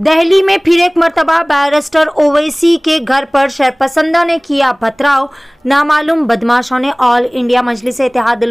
दिल्ली में फिर एक मरतबा बैरिस्टर ओवैसी के घर पर शरपसंदा ने किया पथराव। नामालूम बदमाशों ने ऑल इंडिया मजलिस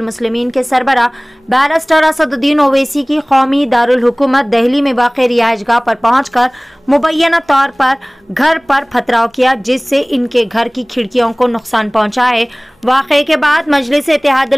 मुस्लिमीन के सरबरा बैरिस्टर असदुद्दीन ओवैसी की कौमी दारुल हुकूमत दिल्ली में वाक़ रिहाइशगाह पर पहुंचकर मुबैना तौर पर घर पर पथराव किया, जिससे इनके घर की खिड़कियों को नुकसान पहुँचा है। वाक़े के बाद मजलिस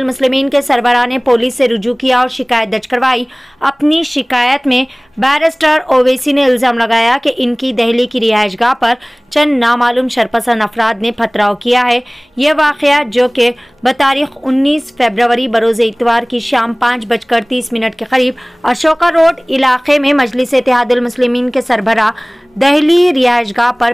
मुस्लिमीन के सरबरा ने पुलिस से रुजू किया और शिकायत दर्ज करवाई। अपनी शिकायत में बैरिस्टर ओवैसी ने इल्ज़ाम लगाया कि इनकी दहली की रिहाइशगाह पर चंद नामालूम शरपसंद अफराद ने पथराव किया है। यह वाक़ जो कि बतारीख 19 फरवरी बरोज़ इतवार की शाम पाँच बजकर तीस मिनट के करीब अशोका रोड इलाके में मजलिस मुस्लिमीन के सरबरा दहली रिहाइशगाह पर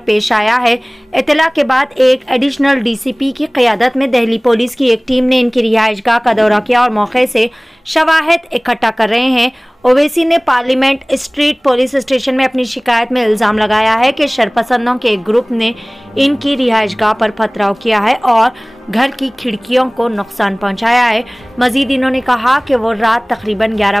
पेश आया है। इतला के बाद एक एडिशनल डीसीपी की क़्यादत में दहली पुलिस की एक टीम ने इनकी रिहाइशगाह का दौरा किया और मौके से शवाहद इकट्ठा कर रहे हैं। ओवैसी ने पार्लियामेंट स्ट्रीट पुलिस स्टेशन में अपनी शिकायत में इल्ज़ाम लगाया है कि शरपसंदों के एक ग्रुप ने इनकी रिहाइशगाह पर पथराव किया है और घर की खिड़कियों को नुकसान पहुँचाया है। मजीद इन्होंने कहा कि वो रात तकरीबन ग्यारह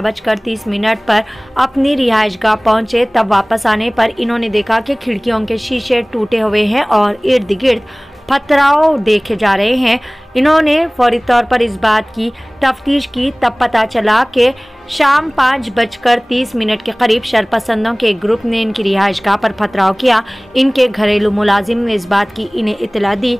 बजकर तीस मिनट पर अपनी रिहाइशगाह पहुँचे, तब वापस आने पर इन्होंने देखा कि खिड़कियों के शीशे टूटे हुए हैं और इर्द गिर्द पथराव देखे जा रहे हैं। इन्होंने फौरी तौर पर इस बात की तफ्तीश की, तब पता चला कि शाम पाँच बजकर तीस मिनट के करीब शरपसंदों के एक ग्रुप ने इनकी रिहाइश गाह पर पथराव किया। इनके घरेलू मुलाजिम ने इस बात की इन्हें इतला दी।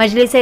मजलिस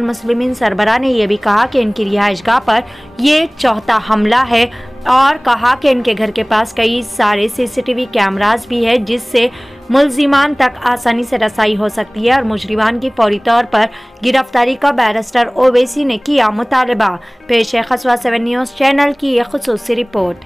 मुस्लिम सरबरा ने यह भी कहा कि इनकी रिहाइश गाह पर यह चौथा हमला है और कहा कि इनके घर के पास कई सारे सीसीटीवी कैमराज भी है, जिससे मुलजिमान तक आसानी से रसाई हो सकती है और मुजरिमान की फौरी तौर पर गिरफ्तारी का बैरिस्टर ओवैसी ने किया मुतालबा। पेश है खसवा सेवन न्यूज़ चैनल की एक खसूस रिपोर्ट।